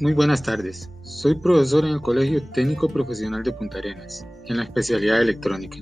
Muy buenas tardes. Soy profesor en el Colegio Técnico Profesional de Punta Arenas, en la especialidad electrónica.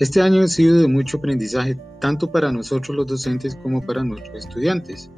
Este año ha sido de mucho aprendizaje tanto para nosotros los docentes como para nuestros estudiantes.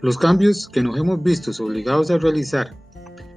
Los cambios que nos hemos visto obligados a realizar,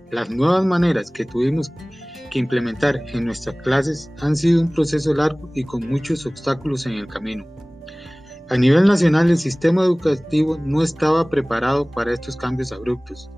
las nuevas maneras que tuvimos que implementar en nuestras clases han sido un proceso largo y con muchos obstáculos en el camino. A nivel nacional el sistema educativo no estaba preparado para estos cambios abruptos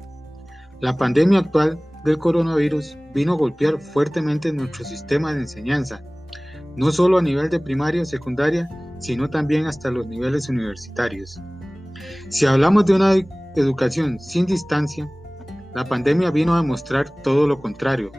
la pandemia actual del coronavirus vino a golpear fuertemente nuestro sistema de enseñanza, no solo a nivel de primaria o secundaria, sino también hasta los niveles universitarios. Si hablamos de una educación sin distancia, la pandemia vino a demostrar todo lo contrario.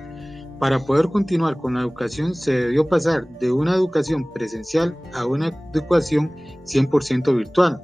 Para poder continuar con la educación se debió pasar de una educación presencial a una educación 100% virtual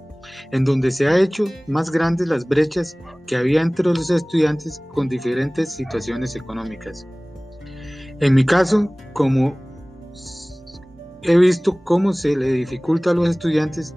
en donde se ha hecho más grandes las brechas que había entre los estudiantes con diferentes situaciones económicas. En mi caso, como he visto cómo se le dificulta a los estudiantes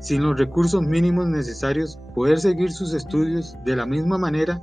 sin los recursos mínimos necesarios poder seguir sus estudios de la misma manera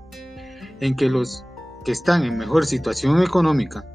en que los que están en mejor situación económica,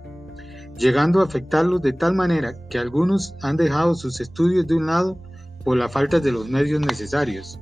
llegando a afectarlos de tal manera que algunos han dejado sus estudios de un lado por la falta de los medios necesarios.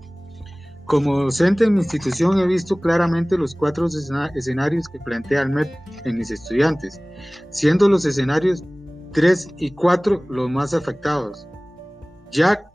Como docente en mi institución he visto claramente los cuatro escenarios que plantea el MEP en mis estudiantes, siendo los escenarios 3 y 4 los más afectados, ya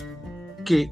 que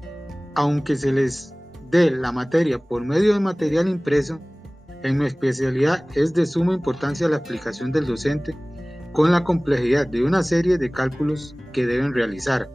aunque se les dé la materia por medio de material impreso, en mi especialidad es de suma importancia la aplicación del docente con la complejidad de una serie de cálculos que deben realizar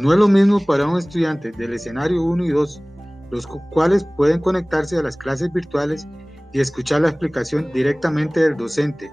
no es lo mismo para un estudiante del escenario 1 y 2, los cuales pueden conectarse a las clases virtuales y escuchar la explicación directamente del docente,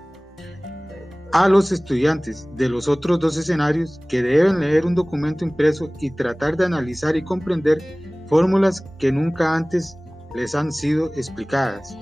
a los estudiantes de los otros dos escenarios que deben leer un documento impreso y tratar de analizar y comprender fórmulas que nunca antes les han sido explicadas.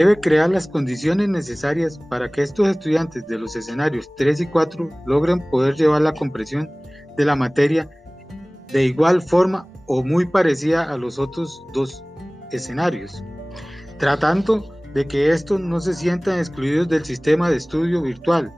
Debe crear las condiciones necesarias para que estos estudiantes de los escenarios 3 y 4 logren poder llevar la comprensión de la materia de igual forma o muy parecida a los otros dos escenarios, tratando de que estos no se sientan excluidos del sistema de estudio virtual.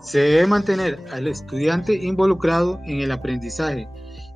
Se debe mantener al estudiante involucrado en el aprendizaje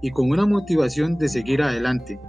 y con una motivación de seguir adelante.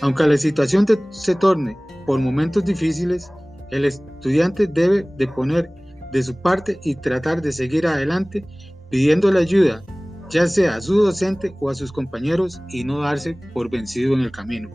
Aunque la situación se torne por momentos difíciles, el estudiante debe de poner de su parte y tratar de seguir adelante pidiendo la ayuda, ya sea a su docente o a sus compañeros y no darse por vencido en el camino.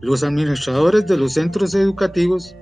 Los administradores de los centros educativos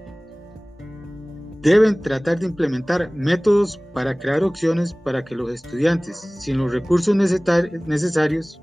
deben tratar de implementar métodos para crear opciones para que los estudiantes sin los recursos necesarios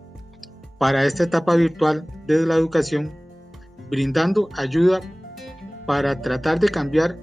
para esta etapa virtual de la educación, brindando ayuda para tratar de cambiar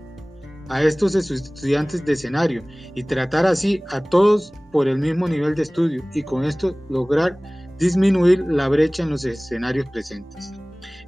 a estos estudiantes de escenario y tratar así a todos por el mismo nivel de estudio y con esto lograr disminuir la brecha en los escenarios presentes.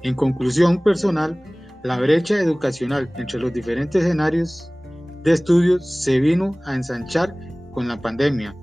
En conclusión personal, la brecha educacional entre los diferentes escenarios de estudio se vino a ensanchar con la pandemia.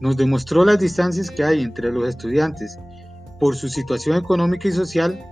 Nos demostró las distancias que hay entre los estudiantes por su situación económica y social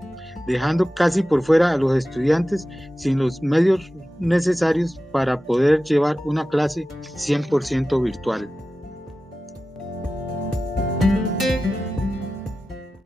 dejando casi por fuera a los estudiantes sin los medios necesarios para poder llevar una clase 100% virtual.